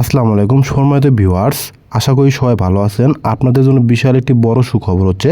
আসসালামু আলাইকুম সম্মানিত ভিউয়ার্স, আশা করি সবাই ভালো আছেন। আপনাদের জন্য বিশাল একটি বড় সুখবর হচ্ছে,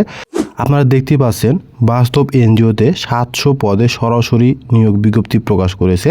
আপনারা দেখতে পাচ্ছেন, বাস্তব এনজিওতে সাতশো পদে সরাসরি নিয়োগ বিজ্ঞপ্তি প্রকাশ করেছে।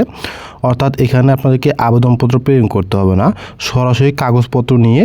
অর্থাৎ এখানে আপনাদেরকে আবেদনপত্র প্রেরণ করতে হবে না, সরাসরি কাগজপত্র নিয়ে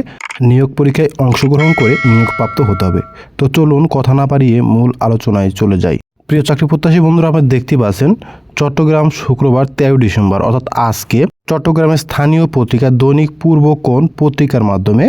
নিয়োগ পরীক্ষায় অংশগ্রহণ করে নিয়োগপ্রাপ্ত হতে হবে। তো চলুন কথা না পারিয়ে মূল আলোচনায় চলে যাই। প্রিয় চাকরি প্রত্যাশী বন্ধুরা, আপনারা দেখতে পাচ্ছেন, চট্টগ্রাম শুক্রবার তেরো ডিসেম্বর, অর্থাৎ আজকে চট্টগ্রামের স্থানীয় পত্রিকা দৈনিক পূর্বকোণ পত্রিকার মাধ্যমে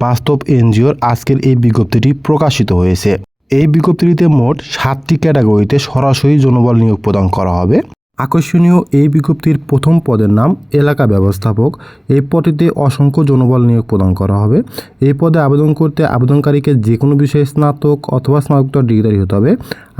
বাস্তব এনজিওর আজকের এই বিজ্ঞপ্তিটি প্রকাশিত হয়েছে। এই বিজ্ঞপ্তিতে মোট সাতটি ক্যাটাগরিতে সরাসরি জনবল নিয়োগ প্রদান করা হবে। আকর্ষণীয় এই বিজ্ঞপ্তির প্রথম পদের নাম এলাকা ব্যবস্থাপক। এই পদটিতে অসংখ্য জনবল নিয়োগ প্রদান করা হবে। এই পদে আবেদন করতে আবেদনকারীকে যে কোনো বিষয়ে স্নাতক অথবা স্নাতকোত্তর ডিগ্রি হতে হবে।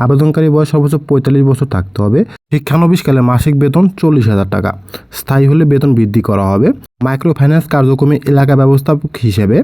আবেদনকারী বয়স সর্বোচ্চ পঁয়তাল্লিশ বছর থাকতে হবে। শিক্ষানবিশকালে মাসিক বেতন চল্লিশ হাজার টাকা। স্থায়ী হলে বেতন বৃদ্ধি করা হবে। মাইক্রো ফাইন্যান্স কার্যক্রমে এলাকা ব্যবস্থাপক হিসেবে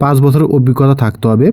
পাঁচ বছরের অভিজ্ঞতা থাকতে হবে।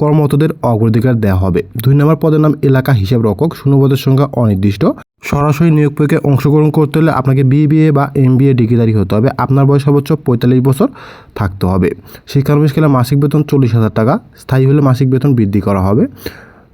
কর্মরতদের অগ্রাধিকার দেওয়া হবে। দুই নম্বর পদের নাম এলাকা হিসাব রক্ষক। শূন্যপদের সংখ্যা অনির্দিষ্ট। সরাসরি নিয়োগ প্রক্রিয়ায় অংশগ্রহণ করতে হলে আপনাকে বিবিএ বা এম এমবিএ ডিগ্রিধারী হতে হবে। আপনার বয়স সর্বোচ্চ পঁয়তাল্লিশ বছর থাকতে হবে। শিক্ষানবিশকালে মাসিক বেতন চল্লিশ হাজার টাকা। স্থায়ী হলে মাসিক বেতন বৃদ্ধি করা হবে।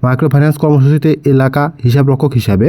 মাইক্রো ফাইন্যান্স কর্মসূচিতে এলাকা হিসাবরক্ষক হিসাবে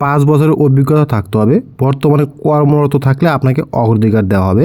পাঁচ বছরের অভিজ্ঞতা থাকতে হবে। বর্তমানে কর্মরত থাকলে আপনাকে অগ্রাধিকার দেওয়া হবে।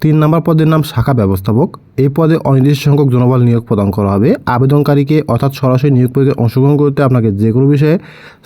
তিন নম্বর পদের নাম শাখা ব্যবস্থাপক। এই পদে অনির্দিষ্ট সংখ্যক জনবল নিয়োগ প্রদান করা হবে। আবেদনকারীকে অর্থাৎ সরাসরি নিয়োগ পরীক্ষায় অংশগ্রহণ করতে আপনাকে যে কোনো বিষয়ে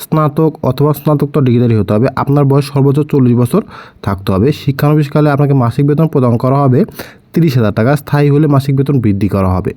স্নাতক অথবা স্নাতকোত্তর ডিগ্রিধারী হতে হবে। আপনার বয়স সর্বোচ্চ চল্লিশ বছর থাকতে হবে। শিক্ষানবিশকালে আপনাকে মাসিক বেতন প্রদান করা হবে। তিরিশ হাজার টাকা। স্থায়ী হলে মাসিক বেতন বৃদ্ধি করা হবে।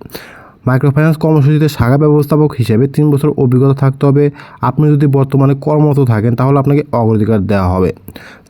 মাইক্রোফাইন্যান্স কর্মসূচিতে শাখা ব্যবস্থাপক হিসেবে তিন বছর অভিজ্ঞতা থাকতে হবে। আপনি যদি বর্তমানে কর্মরত থাকেন, তাহলে আপনাকে অগ্রাধিকার দেওয়া হবে।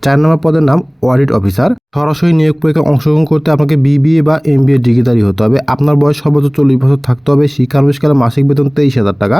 চার নম্বর পদের নাম অডিট অফিসার। সরাসরি নিয়োগ পরীক্ষায় অংশগ্রহণ করতে আপনাকে বিবিএ বা এমবিএ ডিগ্রিধারী হতে হবে। আপনার বয়স সর্বোচ্চ চল্লিশ বছর থাকতে হবে। শিক্ষানবিষ্কালে মাসিক বেতন তেইশ হাজার টাকা।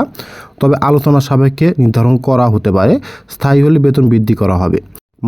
তবে আলোচনা সাপেক্ষে নির্ধারণ করা হতে পারে। স্থায়ী হলে বেতন বৃদ্ধি করা হবে।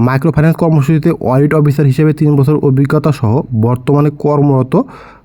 মাইক্রো ফাইন্যান্স কর্মসূচিতে অডিট অফিসার হিসেবে তিন বছর অভিজ্ঞতা সহ বর্তমানে কর্মরত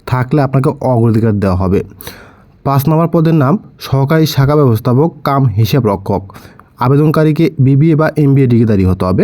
থাকলে আপনাকে অগ্রাধিকার দেওয়া হবে। পাঁচ নম্বর পদের নাম, সহকারী শাখা ব্যবস্থাপক, কাম হিসাব রক্ষক। আবেদনকারীকে বিবিএ বা এমবিএ ডিগ্রিধারী হতে হবে।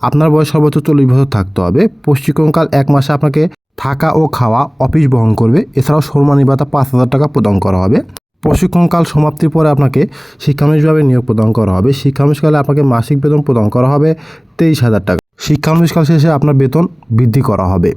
আপনার বয়স সর্বোচ্চ চল্লিশ বছর থাকতে হবে। প্রশিক্ষণকাল এক মাসে আপনাকে থাকা ও খাওয়া, অফিস বহন করবে। এছাড়াও সম্মানী ভাতা পাঁচ হাজার টাকা প্রদান করা হবে। প্রশিক্ষণকাল সমাপ্তির পরে আপনাকে শিক্ষানবিশভাবে নিয়োগ প্রদান করা হবে। শিক্ষানবিশকালে আপনাকে মাসিক বেতন প্রদান করা হবে তেইশ হাজার টাকা। শিক্ষানবিশকাল শেষে আপনার বেতন বৃদ্ধি করা হবে।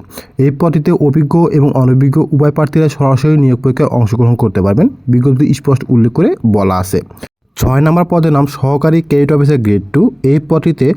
এই পদটিতে অভিজ্ঞ এবং অনভিজ্ঞ উভয় প্রার্থীরা সরাসরি নিয়োগ পরীক্ষায় অংশগ্রহণ করতে পারবেন বিজ্ঞপ্তি স্পষ্ট উল্লেখ করে বলা আছে। ছয় নম্বর পদের নাম সহকারী ক্রেডিট অফিসার গ্রেড টু। এই পদটিতে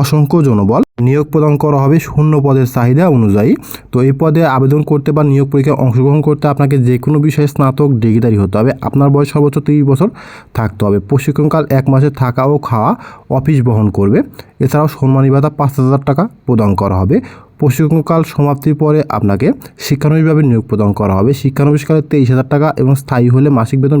অসংখ্য জনবল নিয়োগ প্রদান করা হবে শূন্য পদের চাহিদা অনুযায়ী। তো এই পদে আবেদন করতে বা নিয়োগ পরীক্ষায় অংশগ্রহণ করতে আপনাকে যে কোনো বিষয়ে স্নাতক ডিগ্রিধারী হতে হবে। আপনার বয়স সর্বোচ্চ তিরিশ বছর থাকতে হবে। প্রশিক্ষণকাল এক মাসে থাকা ও খাওয়া অফিস বহন করবে। এছাড়াও সম্মানী ভাতা পাঁচ হাজার টাকা প্রদান করা হবে। প্রশিক্ষণকাল সমাপ্তির পরে আপনাকে শিক্ষানবিশভাবে নিয়োগ প্রদান করা হবে। শিক্ষানবিশকালে তেইশ হাজার টাকা এবং স্থায়ী হলে মাসিক বেতন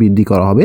বৃদ্ধি করা হবে।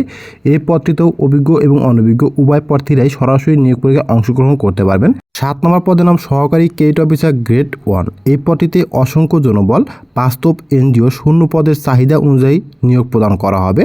এই পদটিতেও অভিজ্ঞ এবং অনভিজ্ঞ উভয় প্রার্থীরাই সরাসরি নিয়োগ পরীক্ষায় অংশগ্রহণ করতে পারবেন। সাত নম্বর পদের নাম সহকারী ক্রেডিট অফিসার গ্রেড ওয়ান। এই পদটিতে অসংখ্য জনবল, বাস্তব এনজিও শূন্য পদের চাহিদা অনুযায়ী নিয়োগ প্রদান করা হবে।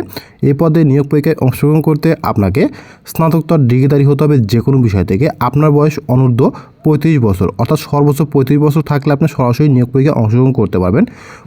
এই পদে নিয়োগ পরীক্ষায় অংশগ্রহণ করতে আপনাকে স্নাতকোত্তর ডিগ্রিধারী হতে হবে যে কোনো বিষয় থেকে। আপনার বয়স অনূর্ধ্ব পঁয়ত্রিশ বছর, অর্থাৎ সর্বোচ্চ পঁয়ত্রিশ বছর থাকলে আপনি সরাসরি নিয়োগ পরীক্ষায় অংশগ্রহণ করতে পারবেন।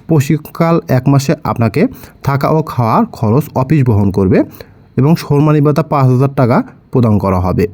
প্রশিক্ষণকাল এক মাসে আপনাকে থাকা ও খাওয়ার খরচ অফিস বহন করবে এবং সম্মানী ভাতা পাঁচ হাজার টাকা প্রদান করা হবে।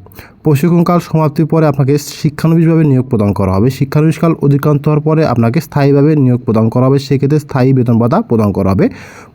প্রশিক্ষণকাল সমাপ্তির পরে আপনাকে শিক্ষানবিশভাবে নিয়োগ প্রদান করা হবে। শিক্ষানবিশকাল অধিকান্ত হওয়ার পরে আপনাকে স্থায়ীভাবে নিয়োগ প্রদান করা হবে। সেক্ষেত্রে স্থায়ী বেতন ভাতা প্রদান করা হবে।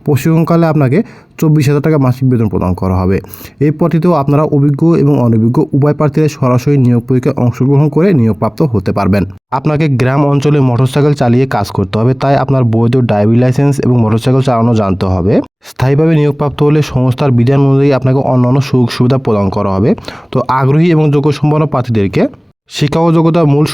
প্রশিক্ষণকালে আপনাকে চব্বিশ হাজার টাকা মাসিক বেতন প্রদান করা হবে। এই পদ্ধতিতেও আপনারা অভিজ্ঞ এবং অনভিজ্ঞ উভয় প্রার্থীরা সরাসরি নিয়োগ পরীক্ষায় অংশগ্রহণ করে নিয়োগপ্রাপ্ত হতে পারবেন। আপনাকে গ্রাম অঞ্চলে মোটরসাইকেল চালিয়ে কাজ করতে হবে। তাই আপনার বৈধ ড্রাইভিং লাইসেন্স এবং মোটরসাইকেল চালানো জানতে হবে। স্থায়ীভাবে নিয়োগপ্রাপ্ত হলে সংস্থার বিধান অনুযায়ী আপনাকে অন্যান্য সুযোগ সুবিধা প্রদান করা হবে। তো আগ্রহী এবং যোগ্য সম্পন্ন প্রার্থীদেরকে শিক্ষা ও যোগ্যতার মূল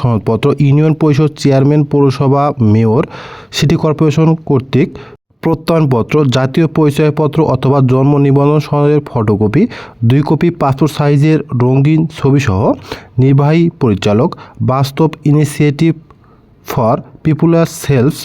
সনদপত্র, ইউনিয়ন পরিষদ চেয়ারম্যান, পৌরসভা মেয়র, সিটি কর্পোরেশন কর্তৃক প্রত্যয়নপত্র, জাতীয় পরিচয়পত্র অথবা জন্ম নিবন্ধন সনদের ফটোকপি, দুই কপি পাসপোর্ট সাইজের রঙিন ছবিসহ নির্বাহী পরিচালক, Bastob initiative for people's self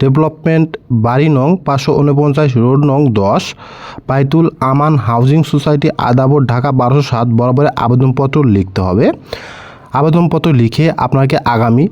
development বাড়ি নং পাঁচশো উনপঞ্চাশ রোড নং দশ পাইতুল আমান হাউজিং সোসাইটি আদাবর ঢাকা বারোশো সাত বরাবরে আবেদনপত্র লিখতে হবে। আবেদনপত্র লিখে আপনাকে আগামী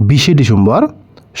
বিশে ডিসেম্বর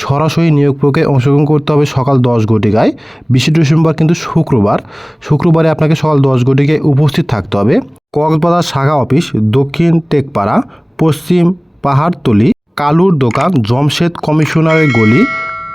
সরাসরি নিয়োগ প্রক্রিয়ায় অংশগ্রহণ করতে হবে সকাল দশ ঘটিকায়। বিশে ডিসেম্বর কিন্তু শুক্রবার। শুক্রবারে আপনাকে সকাল দশ ঘটিকায় উপস্থিত থাকতে হবে। কক্সবাজার শাখা অফিস, দক্ষিণ টেকপাড়া, পশ্চিম পাহাড়তলি, কালুর দোকান, জমশেদ কমিশনারের গলি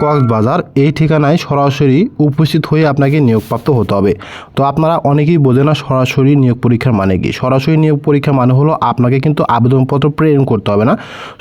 কক্সবাজার এই ঠিকানায় সরাসরি উপস্থিত হয়ে আপনাকে নিয়োগপ্রাপ্ত হতে হবে। তো আপনারা অনেকেই বোঝে না সরাসরি নিয়োগ পরীক্ষার মানে কি। সরাসরি নিয়োগ পরীক্ষা মানে হলো আপনাকে কিন্তু আবেদনপত্র প্রেরণ করতে হবে না।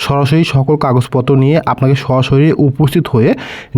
সরাসরি সকল কাগজপত্র নিয়ে আপনাকে সরাসরি উপস্থিত হয়ে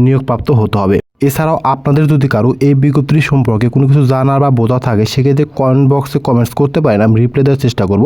নিয়োগপ্রাপ্ত হতে হবে। এছাড়াও আপনাদের যদি কারও এই বিজ্ঞপ্তি সম্পর্কে কোনো কিছু জানার বা বোঝা থাকে, সেক্ষেত্রে কমেন্ট বক্সে কমেন্টস করতে পারেন, আমি রিপ্লাই দেওয়ার চেষ্টা করব।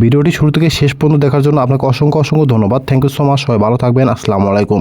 ভিডিওটি শুরু থেকে শেষ পর্যন্ত দেখার জন্য আপনাকে অসংখ্য অসংখ্য ধন্যবাদ। থ্যাংক ইউ সো মাচ সবাই ভালো থাকবেন, আসসালামু আলাইকুম।